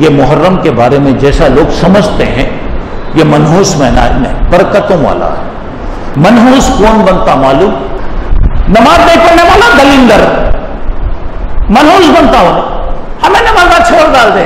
ये मुहर्रम के बारे में जैसा लोग समझते हैं, ये मनहूस महीना नहीं बरकतों वाला है। मनहूस कौन बनता मालूम? नमाज़ नहीं पढ़ने वाला दलिंदर। मनहूस बनता हो हमें नमाजा छोड़ डाल दे।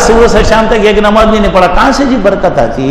सुबह से शाम तक एक नमाज़ भी नहीं पढ़ा। कहाँ से जी बरकत आती?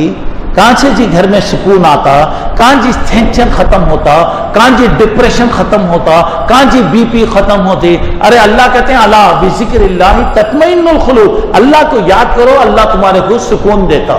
कहाँ से जी घर में सुकून आता कहाँ जी टेंशन खत्म होता कहाँ जी डिप्रेशन खत्म होता कहाँ जी बीपी खत्म होती। अरे अल्लाह कहते हैं, अल्लाह बिजिक्र तत्मिनुल खुलूब अल्लाह को याद करो, अल्लाह तुम्हारे को सुकून देता।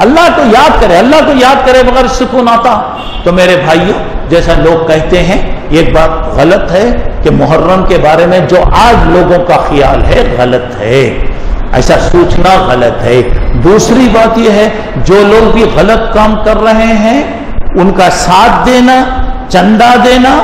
अल्लाह को याद करे, अल्लाह को याद करे बगैर सुकून आता। तो मेरे भाइयों, जैसा लोग कहते हैं, एक बात गलत है कि मुहर्रम के बारे में जो आज लोगों का ख्याल है, गलत है। ऐसा सोचना गलत है। दूसरी बात यह है, जो लोग भी गलत काम कर रहे हैं, उनका साथ देना, चंदा देना,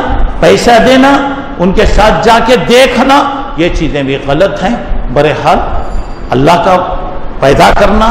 पैसा देना, उनके साथ जाके देखना, ये चीज़ें भी गलत हैं। बहरहाल, अल्लाह का पैदा करना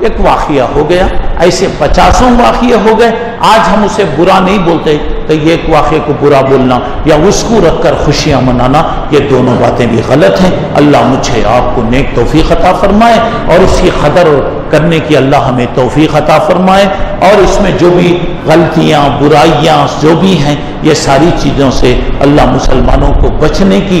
एक वाकिया हो गया, ऐसे पचासों वाकिया हो गए, आज हम उसे बुरा नहीं बोलते। तो ये एक वाक़े को बुरा बोलना या उसको रख कर खुशियाँ मनाना, ये दोनों बातें भी गलत हैं। अल्लाह मुझे आपको नेक तोफ़ी अता फरमाए और इसकी कदर करने की अल्लाह हमें तोफ़ी अता फरमाए और इसमें जो भी गलतियाँ, बुराइयाँ जो भी हैं, ये सारी चीज़ों से अल्लाह मुसलमानों को बचने की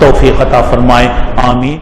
तोफ़ी अता फरमाए। आमीन।